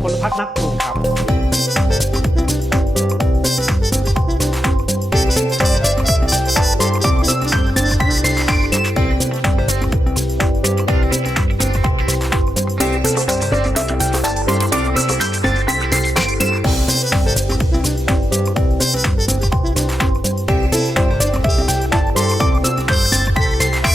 พลพัฒน์นักปรุงครับ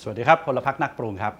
สวัสดีครับพลพักนักปรุงครับ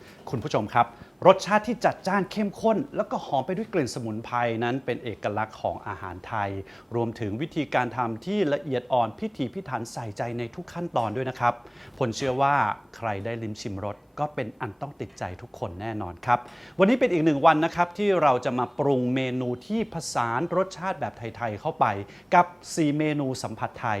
คุณผู้ชมครับ รสชาติที่จัดจ้านเข้มข้น แล้วก็หอมไปด้วยกลิ่นสมุนไพรนั้นเป็นเอกลักษณ์ของอาหารไทย รวมถึงวิธีการทำที่ละเอียดอ่อนพิถีพิถันใส่ใจในทุกขั้นตอนด้วยนะครับผลเชื่อว่าใครได้ลิ้มชิมรสก็เป็นอันต้องติดใจทุกคนแน่นอนครับ วันนี้เป็นอีกหนึ่งวันนะครับที่เราจะมาปรุงเมนูที่ผสานรสชาติแบบไทยๆเข้าไป กับ 4 เมนูสัมผัสไทย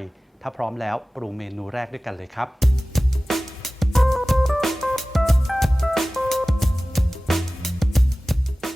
ถ้าพร้อมแล้วปรุงเมนูแรกด้วยกันเลยครับ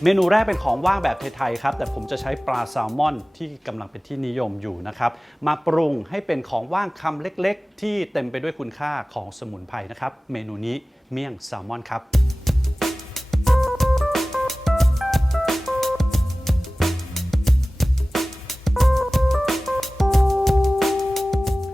เมนูแรกเป็นของว่างแบบไทยๆครับ แต่ผมจะใช้ปลาแซลมอนที่กำลังเป็นที่นิยมอยู่นะครับ มาปรุงให้เป็นของว่างคำเล็กๆ ที่เต็มไปด้วยคุณค่าของสมุนไพรนะครับ เมนูนี้เมี่ยงแซลมอนครับ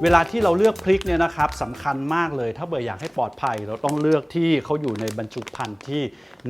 เวลาที่เราเลือกพริกเนี่ยนะครับสำคัญมากเลย ถ้าเบอร์อยากให้ปลอดภัย เราต้องเลือกที่เขาอยู่ในบรรจุภัณฑ์ที่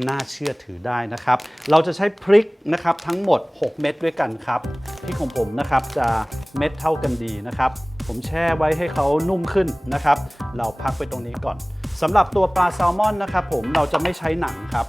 น่าเชื่อถือได้นะครับ เราจะใช้พริกนะครับทั้งหมด 6 เม็ดด้วยกันครับพริกของผมนะครับจะเม็ดเท่ากันดีนะครับผมแช่ไว้ให้เขานุ่มขึ้นนะครับ เราพักไปตรงนี้ก่อนสำหรับตัวปลาแซลมอนนะครับ ผมเราจะไม่ใช้หนังครับ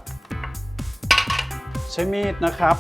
ใช้มีดนะครับ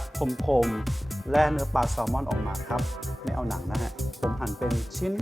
คมๆแล่เนื้อปลาแซลมอนออกมาครับ ไม่เอาหนังนะฮะผมหั่นเป็นชิ้น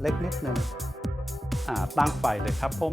เล็กนิดนึงอ่าตั้งไฟเลยครับผม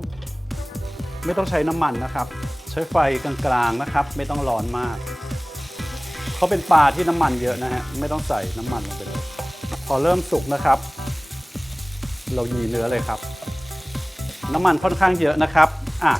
ไม่ต้องใช้น้ำมันนะครับ ใช้ไฟกลางๆนะครับ ไม่ต้องร้อนมากเขาเป็นปลาที่น้ำมันเยอะนะฮะไม่ต้องใส่น้ำมันลงไปเลยพอเริ่มสุกนะครับ เรายีเนื้อเลยครับ น้ำมันค่อนข้างเยอะนะครับอะ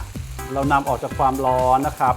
เรานำออกจากความร้อนนะครับ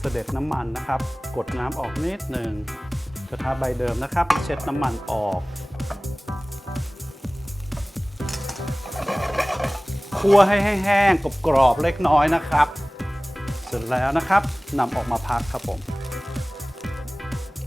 เสด็จน้ำมันนะครับ กดน้ำออกนิดหนึ่งกระทะใบเดิมนะครับ เช็ดน้ำมันออก คั่วให้แห้งๆกรอบๆเล็กน้อยนะครับ เสร็จแล้วนะครับนำออกมาพักครับผม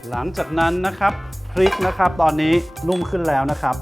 หลังจากนั้นนะครับพริกนะครับ ตอนนี้นุ่มขึ้นแล้วนะครับ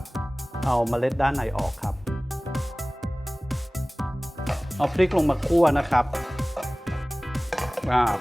เอาเมล็ดด้านในออกครับ เอาพริกลงมาคั่วนะครับ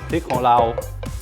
พริกของเรา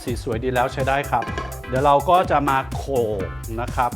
สีสวยดีแล้วใช้ได้ครับ เดี๋ยวเราก็จะมาโขลกนะครับ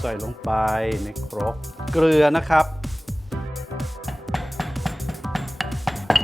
ใส่ลงไปในครกเกลือนะครับ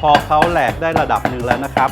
พอเขาแหลกได้ระดับหนึ่งแล้วนะครับ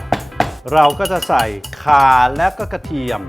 เราก็จะใส่ข่าและก็กระเทียม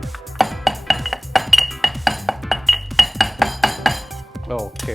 โอเค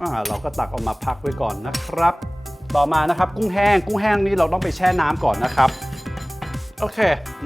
อ่าเราก็ตักออกมาพักไว้ก่อนนะครับ ต่อมานะครับกุ้งแห้ง กุ้งแห้งนี้เราต้องไปแช่น้ำก่อนนะครับ โอเค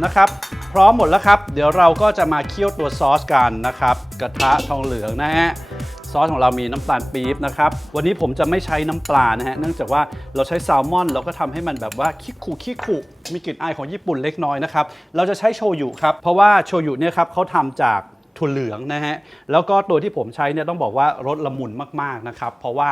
นะครับพร้อมหมดแล้วครับ เดี๋ยวเราก็จะมาเคี่ยวตัวซอสกันนะครับ กระทะทองเหลืองนะฮะ ซอสของเรามีน้ำตาลปี๊บนะครับ วันนี้ผมจะไม่ใช้น้ำปลานะฮะ เนื่องจากว่าเราใช้แซลมอนเราก็ทำให้มันแบบว่าคิกคุคิกคุมีกลิ่นอายของญี่ปุ่นเล็กน้อยนะครับ เราจะใช้โชยุครับ เพราะว่าโชยุเนี่ยครับเขาทำจาก ถั่วเหลืองนะฮะแล้วก็ตัวที่ผมใช้เนี่ยต้องบอกว่ารสละมุนมากๆนะครับเพราะว่า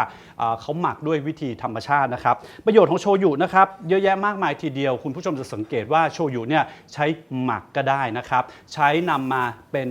เขาหมักด้วยวิธีธรรมชาตินะครับประโยชน์ของโชยุนะครับเยอะแยะมากมายทีเดียว คุณผู้ชมจะสังเกตว่าโชยุเนี่ยใช้หมักก็ได้นะครับใช้นำมาเป็น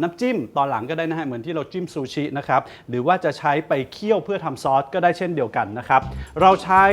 น้ำจิ้มตอนหลังก็ได้นะฮะเหมือนที่เราจิ้มซูชินะครับหรือว่าจะใช้ไปเคี่ยวเพื่อทำซอสก็ได้เช่นเดียวกันนะครับเราใช้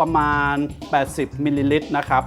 ประมาณ 80มิลลิลิตรนะครับ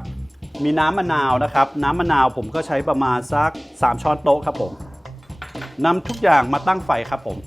มีน้ำมะนาวนะครับ น้ำมะนาวผมก็ใช้ประมาณสัก 3 ช้อนโต๊ะครับผม นำทุกอย่างมาตั้งไฟครับผม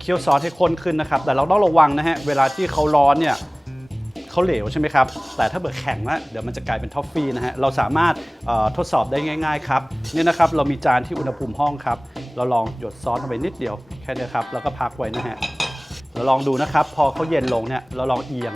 เคี่ยวซอสให้ข้นขึ้นนะครับ แต่เราต้องระวังนะฮะ เวลาที่เขาร้อนเนี่ยเขาเหลวใช่ไหมครับ แต่ถ้าเบิดแข็งแล้วเดี๋ยวมันจะกลายเป็นท็อฟฟี่นะฮะ เราสามารถทดสอบได้ง่าย ๆ ครับ นี่นะครับ เรามีจานที่อุณหภูมิห้องครับ เราลองหยดซอสลงไปนิดเดียวแค่นี้ครับ แล้วก็พักไว้นะฮะ เราลองดูนะครับ พอเขาเย็นลงเนี่ย เราลองเอียง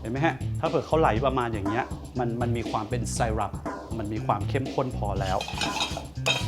เห็นไหมฮะ ถ้าเกิดเขาไหลประมาณอย่างเงี้ย มันมันมีความเป็นไซรัป มันมีความเข้มข้นพอแล้ว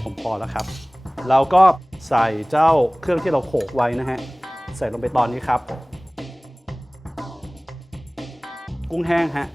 ผมพอแล้วครับ เราก็ใส่เจ้าเครื่องที่เราโขลกไว้นะฮะ ใส่ลงไปตอนนี้ครับ กุ้งแห้งฮะ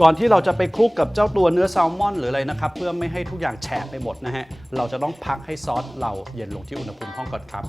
ก่อนที่เราจะไปคลุกกับเจ้าตัวเนื้อแซลมอนหรืออะไรนะครับ เพื่อไม่ให้ทุกอย่างแฉะไปหมดนะฮะ เราจะต้องพักให้ซอสเราเย็นลงที่อุณหภูมิห้องก่อนครับ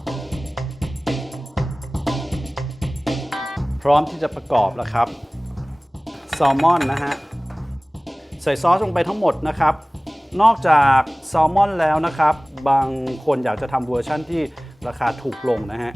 พร้อมที่จะประกอบแล้วครับแซลมอนนะฮะ ใส่ซอสลงไปทั้งหมดนะครับ นอกจากแซลมอนแล้วนะครับ บางคนอยากจะทำเวอร์ชั่นที่ราคาถูกลงนะฮะ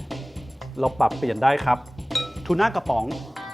เราปรับเปลี่ยนได้ครับทูน่ากระป๋อง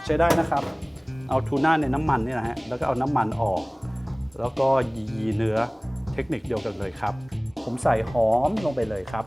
ใช้ได้นะครับ เอาทูน่าในน้ำมันนี่นะฮะ แล้วก็เอาน้ำมันออก แล้วก็ยีเนื้อเทคนิคเดียวกันเลยครับ ผมใส่หอมลงไปเลยครับ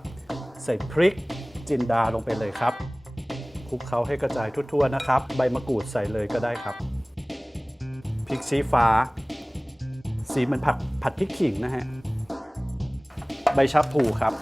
ใส่พริกจินดาลงไปเลยครับคลุกเคล้าให้กระจายทั่วๆนะครับ ใบมะกรูดใส่เลยก็ได้ครับพริกชี้ฟ้า สีเหมือนผัดผัดพริกขิงนะฮะ ใบชะพลูครับ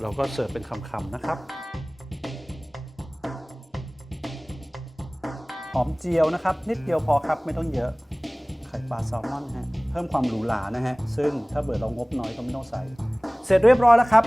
เราก็เสิร์ฟเป็นคำๆนะครับหอมเจียวนะครับ นิดเดียวพอครับไม่ต้องเยอะ ไข่ปลาแซลมอนฮะเพิ่มความหรูหรานะฮะ ซึ่งถ้าเบิดเรางบน้อยก็ไม่ต้องใส่ เสร็จเรียบร้อยแล้วครับ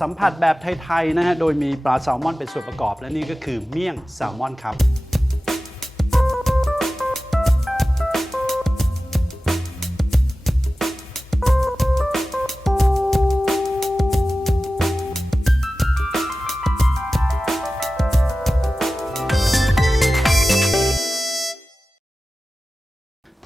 สัมผัสแบบไทย ๆ นะฮะ โดยมีปลาแซลมอนเป็นส่วนประกอบ และนี่ก็คือเมี่ยงแซลมอนครับ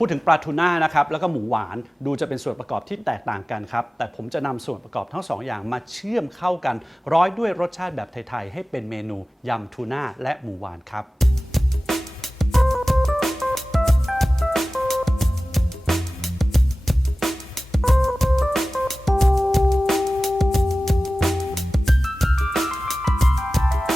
พูดถึงปลาทูน่านะครับแล้วก็หมูหวานดูจะเป็นส่วนประกอบที่แตกต่างกันครับ แต่ผมจะนำส่วนประกอบทั้งสองอย่างมาเชื่อมเข้ากัน ร้อยด้วยรสชาติแบบไทย ๆ ให้เป็นเมนูยำทูน่าและหมูหวานครับ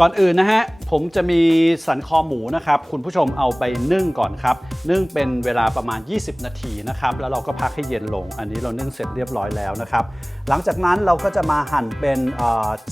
ก่อนอื่นนะฮะ ผมจะมีสันคอหมูนะครับ คุณผู้ชมเอาไปนึ่งก่อนครับ นึ่งเป็นเวลาประมาณ 20 นาทีนะครับ แล้วเราก็พักให้เย็นลง อันนี้เรานึ่งเสร็จเรียบร้อยแล้วนะครับ หลังจากนั้นเราก็จะมาหั่นเป็น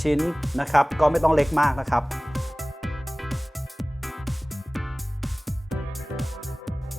ชิ้นนะครับ ก็ไม่ต้องเล็กมากนะครับ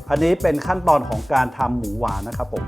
อันนี้เป็นขั้นตอนของการทำหมูหวานนะครับผม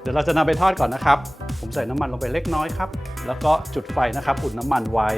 เดี๋ยวเราจะนำไปทอดก่อนนะครับ ผมใส่น้ำมันลงไปเล็กน้อยครับ แล้วก็จุดไฟนะครับ อุ่นน้ำมันไว้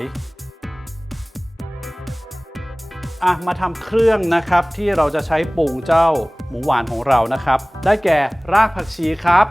อะมาทำเครื่องนะครับที่เราจะใช้ปรุงเจ้าหมูหวานของเรานะครับ ได้แก่รากผักชีครับ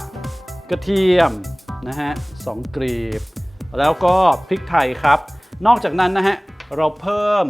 กระเทียมนะฮะสองกรีบ แล้วก็พริกไทยครับ นอกจากนั้นนะฮะเราเพิ่ม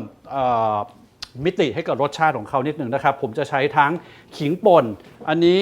มิติให้กับรสชาติของเขานิดหนึ่งนะครับ ผมจะใช้ทั้งขิงป่น อันนี้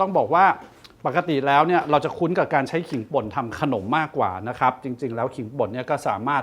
ต้องบอกว่าปกติแล้วเนี่ยเราจะคุ้นกับการใช้ขิงป่นทำขนมมากกว่านะครับ จริงๆ แล้วขิงป่นเนี่ยก็สามารถ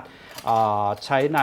ใช้ใน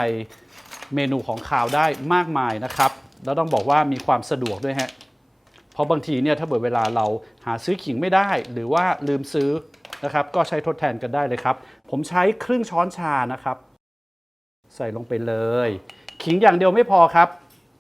เมนูของคาวได้มากมายนะครับ แล้วต้องบอกว่ามีความสะดวกด้วยฮะเพราะบางทีเนี่ยถ้าเบิดเวลาเราหาซื้อขิงไม่ได้ หรือว่าลืมซื้อนะครับ ก็ใช้ทดแทนกันได้เลยครับ ผมใช้ครึ่งช้อนชานะครับ ใส่ลงไปเลย ขิงอย่างเดียวไม่พอครับ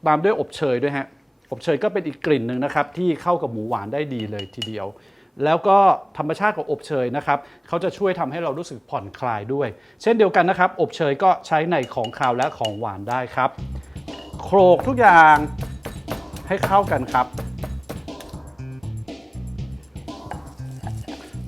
ตามด้วยอบเชยด้วยฮะอบเชยก็เป็นอีกกลิ่นหนึ่งนะครับ ที่เข้ากับหมูหวานได้ดีเลยทีเดียว แล้วก็ธรรมชาติของอบเชยนะครับเขาจะช่วยทำให้เรารู้สึกผ่อนคลายด้วย เช่นเดียวกันนะครับ อบเชยก็ใช้ในของคาวและของหวานได้ครับโขลกทุกอย่างให้เข้ากันครับ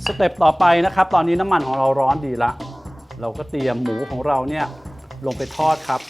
สเต็ปต่อไปนะครับ ตอนนี้น้ำมันของเราร้อนดีละ เราก็เตรียมหมูของเราเนี่ยลงไปทอดครับ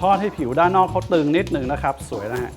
ทอดให้ผิวด้านนอกเขาตึงนิดหนึ่งนะครับ สวยนะฮะ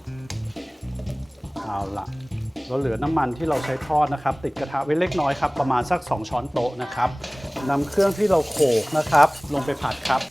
เอาละเราเหลือน้ำมันที่เราใช้ทอดนะครับ ติดกระทะไว้เล็กน้อยครับ ประมาณสัก 2 ช้อนโต๊ะนะครับนำเครื่องที่เราโขลกนะครับ ลงไปผัดครับ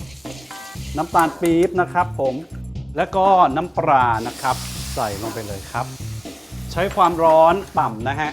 น้ำตาลปี๊บนะครับ ผม แล้วก็น้ำปลานะครับ ใส่ลงไปเลยครับ ใช้ความร้อนต่ำนะฮะ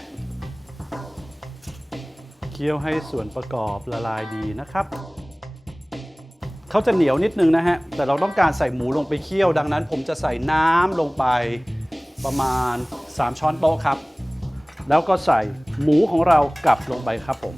เคี่ยวให้ส่วนประกอบละลายดีนะครับเขาจะเหนียวนิดนึงนะฮะ แต่เราต้องการใส่หมูลงไปเคี่ยว ดังนั้นผมจะใส่น้ำลงไปประมาณ 3 ช้อนโต๊ะครับ แล้วก็ใส่หมูของเรากลับลงไปครับผม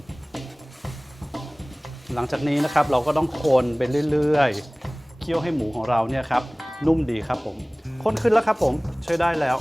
หลังจากนี้นะครับเราก็ต้องคนไปเรื่อยๆ เคี่ยวให้หมูของเราเนี่ยครับนุ่มดีครับผม คนขึ้นแล้วครับผมใช้ได้แล้ว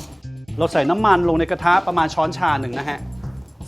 เราใส่น้ำมันลงในกระทะประมาณช้อนชาหนึ่งนะฮะ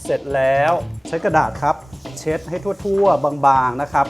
เสร็จแล้วใช้กระดาษครับ เช็ดให้ทั่วๆ บางๆนะครับ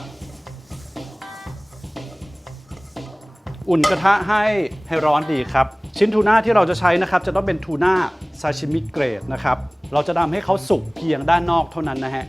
อุ่นกระทะให้ให้ร้อนดีครับ ชิ้นทูน่าที่เราจะใช้นะครับจะต้องเป็นทูน่าซาชิมิเกรดนะครับเราจะทำให้เขาสุกเพียงด้านนอกเท่านั้นนะฮะ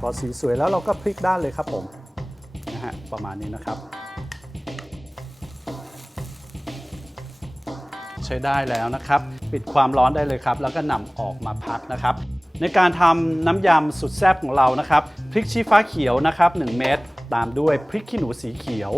พอสีสวยแล้วเราก็พลิกด้านเลยครับผมนะฮะประมาณนี้นะครับ ใช้ได้แล้วนะครับ ปิดความร้อนได้เลยครับ แล้วก็นำออกมาพักนะครับ ในการทำน้ำยำสุดแซ่บของเรานะครับพริกชี้ฟ้าเขียวนะครับ1เม็ดตามด้วยพริกขี้หนูสีเขียว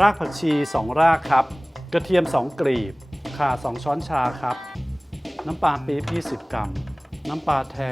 รากผักชี 2 รากครับ กระเทียม 2 กลีบ ข่า 2 ช้อนชาครับ น้ำปลาปี๊บ20 กรัม น้ำปลาแท้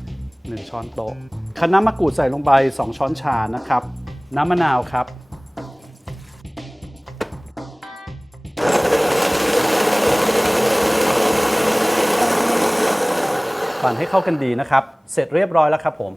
1 ช้อนโต๊ะคะน้ามะกรูดใส่ลงไป 2 ช้อนชานะครับ น้ำมะนาวครับ ปั่นให้เข้ากันดีนะครับ เสร็จเรียบร้อยแล้วครับผม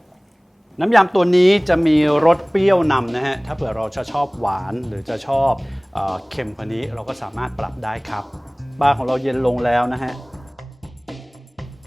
น้ำยำตัวนี้จะมีรสเปรี้ยวนำนะฮะ ถ้าเผื่อเราจะชอบหวานหรือจะชอบเอเค็มกว่านี้เราก็สามารถปรับได้ครับปลาของเราเย็นลงแล้วนะฮะ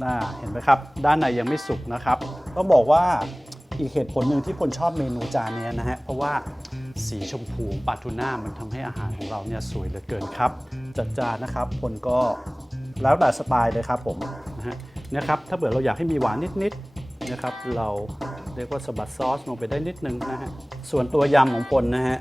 น่าเห็นไหมครับ ด้านในยังไม่สุกนะครับต้องบอกว่าอีกเหตุผลหนึ่งที่คนชอบเมนูจานนี้นะฮะ เพราะว่าสีชมพูปาทูน่ามันทำให้อาหารของเราเนี่ยสวยเหลือเกินครับ จัดจานนะครับคนก็แล้วแต่สไตล์เลยครับผมนะฮะนี่ยครับถ้าเผื่อเราอยากให้มีหวานนิดๆนะครับเรา เรียกว่าสะบัดซอสลงไปได้นิดนึงนะฮะ ส่วนตัวยำของพลนะฮะ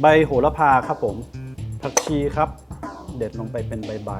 ใบโหระพาครับผมผักชีครับ เด็ดลงไปเป็นใบ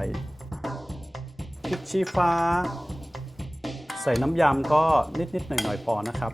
ๆพริกชี้ฟ้า ใส่น้ำยำก็นิดๆหน่อยๆพอนะครับ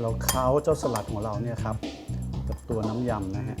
เราเค้าเจ้าสลัดของเราเนี่ยครับ กับตัวน้ำยำนะฮะ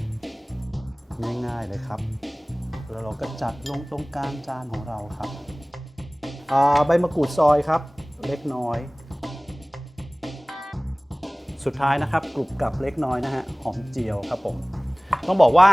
ง่ายๆเลยครับ แล้วเราก็จัดลงตรงกลางจานของเราครับอ่าใบมะกรูดซอยครับ เล็กน้อย สุดท้ายนะครับกรุบกับเล็กน้อยนะฮะหอมเจียวครับผมต้องบอกว่า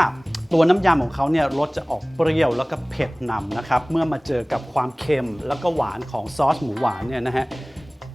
ตัวน้ำยำของเขาเนี่ยรสจะออกเปรี้ยวแล้วก็เผ็ดนำนะครับ เมื่อมาเจอกับความเค็มแล้วก็หวานของซอสหมูหวานเนี่ยนะฮะ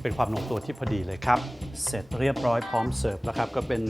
เป็นความลงตัวที่พอดีเลยครับ เสร็จเรียบร้อยพร้อมเสิร์ฟแล้วครับ ก็เป็น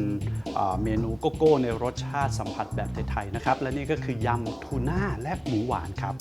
เมนูโกโก้ในรสชาติสัมผัสแบบไทยๆนะครับ และนี่ก็คือยำทูน่าและหมูหวานครับ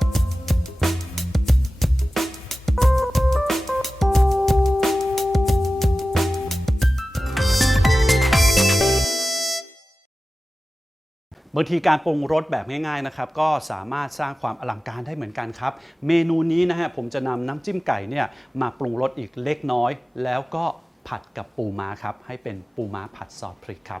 บางทีการปรุงรสแบบง่ายๆนะครับก็สามารถสร้างความอลังการได้เหมือนกันครับ เมนูนี้นะฮะผมจะนำน้ำจิ้มไก่เนี่ยมาปรุงรสอีกเล็กน้อย แล้วก็ผัดกับปูม้าครับให้เป็นปูม้าผัดซอสพริกครับ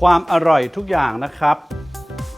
ความอร่อยทุกอย่างนะครับ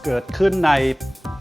เกิดขึ้นใน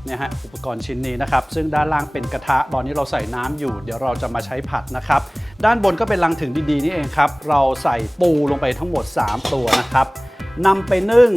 เนี่ยฮะอุปกรณ์ชิ้นนี้นะครับ ซึ่งด้านล่างเป็นกระทะตอนนี้เราใส่น้ำอยู่ เดี๋ยวเราจะมาใช้ผัดนะครับ ด้านบนก็เป็นลังถึงดีๆนี่เองครับ เราใส่ปูลงไปทั้งหมด 3 ตัวนะครับนำไปนึ่ง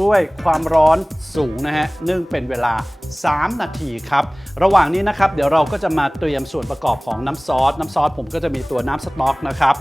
ด้วยความร้อนสูงนะฮะนึ่งเป็นเวลา 3 นาทีครับ ระหว่างนี้นะครับ เดี๋ยวเราก็จะมาเตรียมส่วนประกอบของน้ำซอส น้ำซอสผมก็จะมีตัวน้ำสต๊อกนะครับ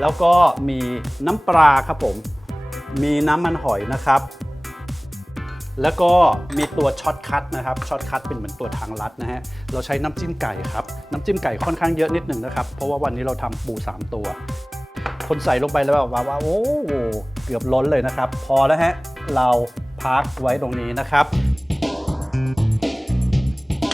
แล้วก็มีน้ำปลาครับผม มีน้ำมันหอยนะครับ แล้วก็มีตัวช็อตคัทนะครับช็อตคัทเป็นเหมือนตัวทางลัดนะฮะเราใช้น้ำจิ้มไก่ครับน้ำจิ้มไก่ค่อนข้างเยอะนิดหนึ่งนะครับ เพราะว่าวันนี้เราทำปู 3 ตัว คนใส่ลงไปแล้วแบบว่าว่าโอ้เกือบล้นเลยนะครับ พอแล้วฮะเราพักไว้ตรงนี้นะครับ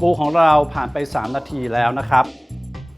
ปูของเราผ่านไป 3 นาทีแล้วนะครับ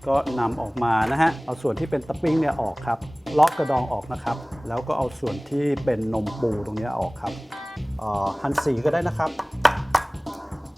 ก็นำออกมานะฮะเอาส่วนที่เป็นตะปิ้งเนี่ยออกครับ ล็อกกระดองออกนะครับ แล้วก็เอาส่วนที่เป็นนมปูตรงนี้ออกครับหั่นสีก็ได้นะครับ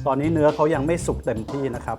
ตอนนี้เนื้อเขายังไม่สุกเต็มที่นะครับ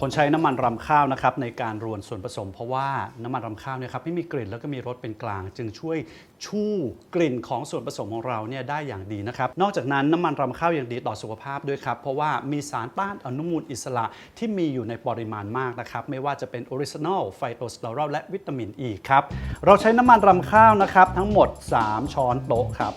ผลใช้น้ำมันรำข้าวนะครับในการรวนส่วนผสม เพราะว่าน้ำมันรำข้าวเนี่ยครับไม่มีกลิ่นแล้วก็มีรสเป็นกลาง จึงช่วยชู่กลิ่นของส่วนผสมของเราเนี่ยได้อย่างดีนะครับนอกจากนั้นน้ำมันรำข้าวยังดีต่อสุขภาพด้วยครับเพราะว่ามีสารต้านอนุมูลอิสระที่มีอยู่ในปริมาณมากนะครับไม่ว่าจะเป็นออริจินอลไฟโตสเตอรอลและวิตามินอ e ีครับเราใช้น้ำมันรำข้าวนะครับทั้งหมด 3 ช้อนโต๊ะครับ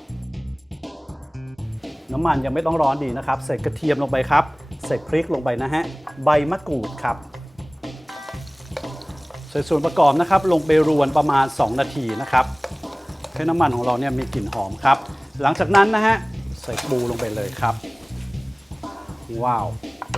น้ำมันยังไม่ต้องร้อนดีนะครับใส่กระเทียมลงไปครับ ส่พริกลงไปนะฮะ ใบมะกรูดครับ ใส่ส่วนประกอบนะครับ ลงไปรวนประมาณ 2 นาทีนะครับให้น้ำมันของเราเนี่ยมีกลิ่นหอมครับ หลังจากนั้นนะฮะใส่ปูลงไปเลยครับ ว้าว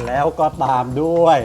แล้วก็ตามด้วย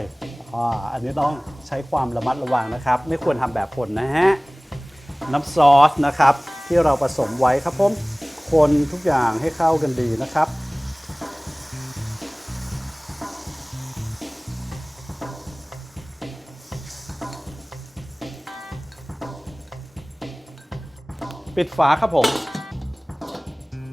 อ่าอันนี้ต้องใช้ความระมัดระวังนะครับ ไม่ควรทำแบบผลนะฮะน้ำซอสนะครับที่เราผสมไว้ครับผมคนทุกอย่างให้เข้ากันดีนะครับ ปิดฝาครับผม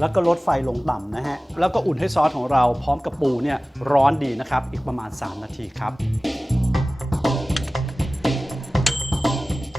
แล้วก็ลดไฟลงต่ำนะฮะ แล้วก็อุ่นให้ซอสของเราพร้อมกับปูเนี่ยร้อนดีนะครับ อีกประมาณ 3 นาทีครับ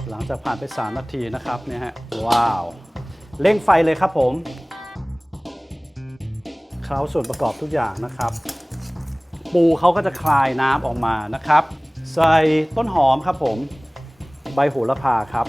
หลังจากผ่านไป 3 นาทีนะครับเนี่ยฮะ ว้าว เร่งไฟเลยครับผมเคล้าส่วนประกอบทุกอย่างนะครับ ปูเขาก็จะคลายน้ำออกมานะครับ ใส่ต้นหอมครับผม ใบโหระพาครับ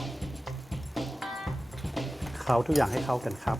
เคล้าทุกอย่างให้เข้ากันครับ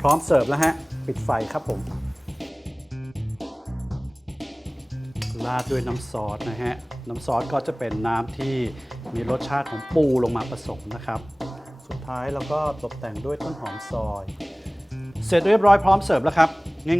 พร้อมเสิร์ฟแล้วฮะ ปิดไฟครับผม ราดด้วยน้ำซอสนะฮะ น้ำซอสก็จะเป็นน้ำที่มีรสชาติของปูลงมาผสมนะครับ สุดท้ายเราก็ตกแต่งด้วยต้นหอมซอย เสร็จเรียบร้อยพร้อมเสิร์ฟแล้วครับ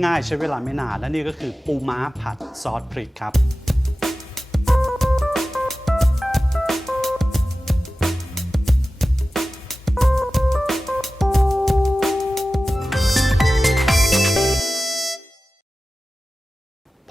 ง่ายๆ ใช้เวลาไม่นานและนี่ก็คือปูม้าผัดซอสพริกครับ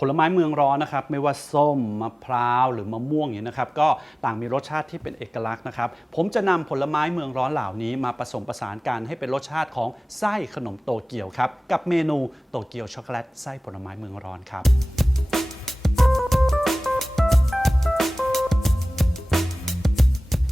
ผลไม้เมืองร้อนนะครับไม่ว่าส้มมะพร้าวหรือมะม่วงอย่างนี้นะครับก็ต่างมีรสชาติที่เป็นเอกลักษณ์นะครับ ผมจะนำผลไม้เมืองร้อนเหล่านี้มาผสมผสานกันให้เป็นรสชาติของไส้ขนมโตเกียวครับกับเมนูโตเกียวช็อกโกแลตไส้ผลไม้เมืองร้อนครับ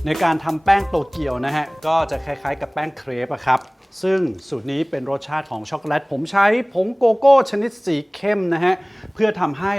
ในการทำแป้งโตเกียวนะฮะก็จะคล้ายๆ กับแป้งเครปอะครับ ซึ่งสูตรนี้เป็นรสชาติของช็อกโกแลต ผมใช้ผงโกโก้ชนิดสีเข้มนะฮะ เพื่อทำให้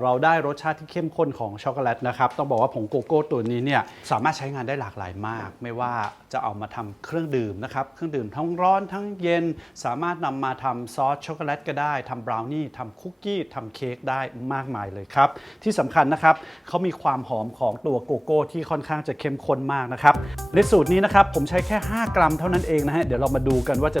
เราได้รสชาติที่เข้มข้นของช็อกโกแลตนะครับ ต้องบอกว่าผงโกโก้ตัวนี้เนี่ยสามารถใช้งานได้หลากหลายมาก ไม่ว่าจะเอามาทำเครื่องดื่มนะครับ เครื่องดื่มทั้งร้อนทั้งเย็น สามารถนำมาทำซอสช็อกโกแลตก็ได้ทำบราวนี่ทำคุกกี้ทำเค้กได้มากมายเลยครับ ที่สำคัญนะครับเขามีความหอมของตัวโกโก้ที่ค่อนข้างจะเข้มข้นมากนะครับในสูตรนี้นะครับผมใช้แค่ 5 กรัมเท่านั้นเองนะฮะเดี๋ยวเรามาดููกันว่าจะ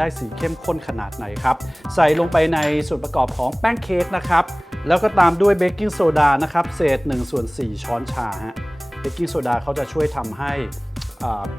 ได้สีเข้มข้นขนาดไหนครับ ใส่ลงไปในส่วนประกอบของแป้งเค้กนะครับ แล้วก็ตามด้วยเบกกิ้งโซดานะครับ เศษ1ส่วน4ช้อนชาฮะ เบกกิ้งโซดาเขาจะช่วยทำให้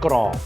กรอบ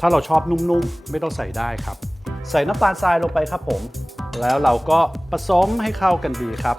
ถ้าเราชอบนุ่มๆ ไม่ต้องใส่ได้ครับ ใส่น้ำตาลทรายลงไปครับผม แล้วเราก็ผสมให้เข้ากันดีครับ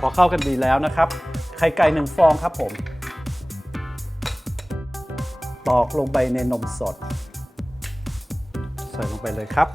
พอเข้ากันดีแล้วนะครับ ไข่ไก่หนึ่งฟองครับผมตอกลงไปในนมสด ส่ลงไปเลยครับ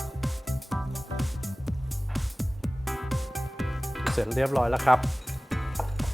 เสร็จเรียบร้อยแล้วครับ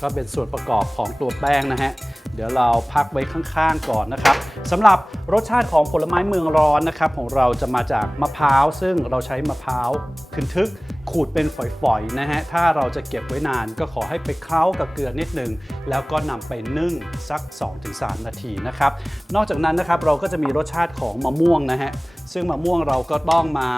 ก็เป็นส่วนประกอบของตัวแป้งนะฮะ เดี๋ยวเราพักไว้ข้างๆก่อนนะครับสำหรับรสชาติของผลไม้เมืองร้อนนะครับของเราจะมาจากมะพร้าว ซึ่งเราใช้มะพร้าวทึนทึกขูดเป็นฝอยๆนะฮะ ถ้าเราจะเก็บไว้นานก็ขอให้ไปเคล้ากับเกลือนิดหนึ่ง แล้วก็นำไปนึ่งสัก 2-3 นาทีนะครับ นอกจากนั้นนะครับเราก็จะมีรสชาติของมะม่วงนะฮะ ซึ่งมะม่วงเราก็ต้องมา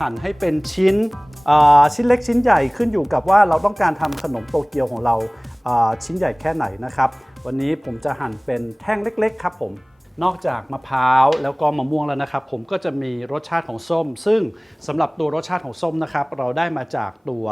หั่นให้เป็นชิ้นชิ้นเล็กชิ้นใหญ่ขึ้นอยู่กับว่าเราต้องการทำขนมโตเกียวของเราชิ้นใหญ่แค่ไหนนะครับ วันนี้ผมจะหั่นเป็นแท่งเล็ก ๆ ครับผมนอกจากมะพร้าวแล้วก็มะม่วงแล้วนะครับ ผมก็จะมีรสชาติของส้ม ซึ่งสำหรับตัวรสชาติของส้มนะครับ เราได้มาจากตัว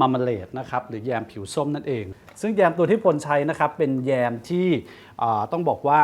มามาเลดนะครับหรือแยมผิวส้มนั่นเอง ซึ่งแยมตัวที่พลใช้นะครับเป็นแยมที่ต้องบอกว่า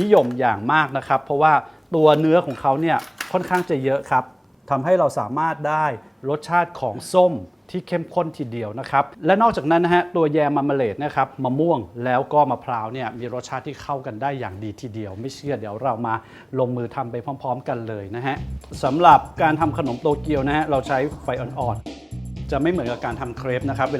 นิยมอย่างมากนะครับ เพราะว่าตัวเนื้อของเขาเนี่ยค่อนข้างจะเยอะครับทำให้เราสามารถได้รสชาติของส้ม ที่เข้มข้นทีเดียวนะครับและนอกจากนั้นนะฮะตัวแยมมาเมเลดนะครับมะม่วงแล้วก็มะพร้าวเนี่ยมีรสชาติที่เข้ากันได้อย่างดีทีเดียว ไม่เชื่อเดี๋ยวเรามาลงมือทำไปพร้อม ๆ กันเลยนะฮะสำหรับการทำขนมโตเกียวนะฮะเราใช้ไฟอ่อนๆจะไม่เหมือนกับการทำเครปนะครับเว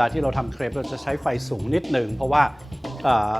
ลาที่เราทำเครปเราจะใช้ไฟสูงนิดหนึ่งเพราะว่า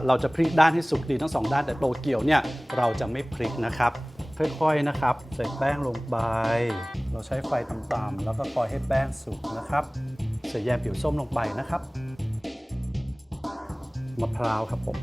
เราจะพลิกด้านให้สุกดีทั้งสองด้านแต่โตเกียวเนี่ยเราจะไม่พลิกนะครับค่อยๆนะครับ ใส่แป้งลงไป เราใช้ไฟต่ำๆแล้วก็คอยให้แป้งสุกนะครับ ใส่แยมผิวส้มลงไปนะครับมะพร้าวครับผม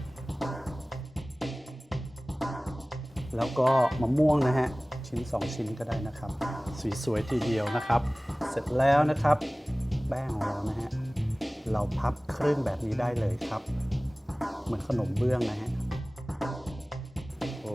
แล้วก็มะม่วงนะฮะชิ้น 2 ชิ้นก็ได้นะครับ สีสวยทีเดียวนะครับ เสร็จแล้วนะครับ แป้งของเรานะฮะเราพับครึ่งแบบนี้ได้เลยครับ เหมือนขนมเบื้องนะฮะ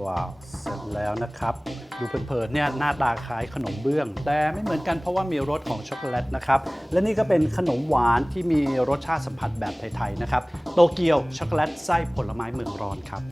ว้าวเสร็จแล้วนะครับ ดูเพลินๆเนี่ยหน้าตาคล้ายขนมเบื้อง แต่ไม่เหมือนกันเพราะว่ามีรสของช็อกโกแลตนะครับ และนี่ก็เป็นขนมหวานที่มีรสชาติสัมผัสแบบไทยๆนะครับ โตเกียวช็อกโกแลตไส้ผลไม้เมืองร้อนครับ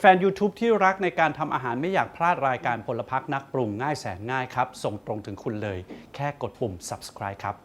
แฟนๆ YouTube ที่รักในการทำอาหารไม่อยากพลาดรายการพลพักนักปรุงง่ายแสนง่ายครับ ส่งตรงถึงคุณเลย แค่กดปุ่ม subscribe ครับ